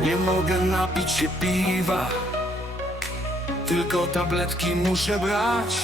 Nie mogę napić się piwa. Tylko tabletki muszę brać.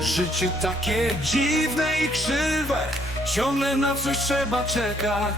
Życie takie dziwne i krzywe. Ciągle na coś trzeba czekać.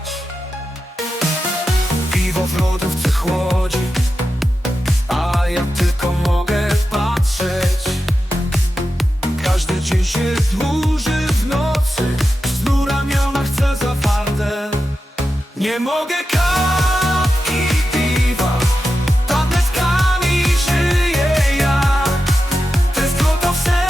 Piwo w lodówce chłodzi A ja tylko mogę patrzeć. Każdy dzień się dłuży w nocy. Snu ramiona chcę zawarte Nie mogę kapki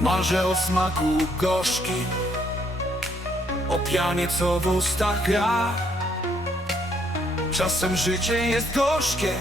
Marzę o smaku gorzkim O pianie co w ustach gra. Czasem życie jest gorzkie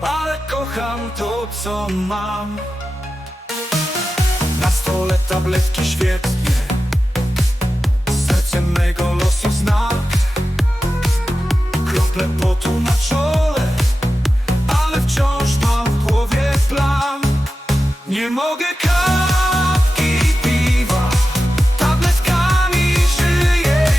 Ale kocham to co mam. Na stole tabletki świetnie Serce mego losu znak. Krople potu na czole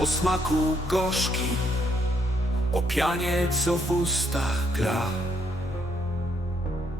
o smaku gorzkim O pianie co w ustach gra.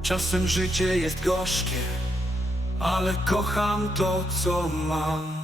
Czasem życie jest gorzkie Ale kocham to co mam.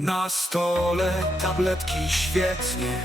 Na stole tabletki świetnie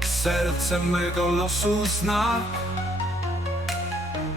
Serce mego losu zna.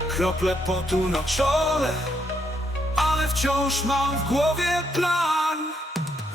Krople potu na czole Ale wciąż mam w głowie plan.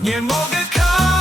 Nie mogę kapki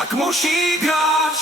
tak musi grać.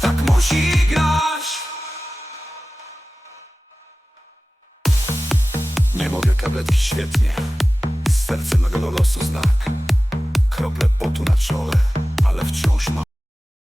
Tak musi grać. Nie mogę tabletki świetnie. Serce mego losu znak. Krople potu na czole Ale wciąż mam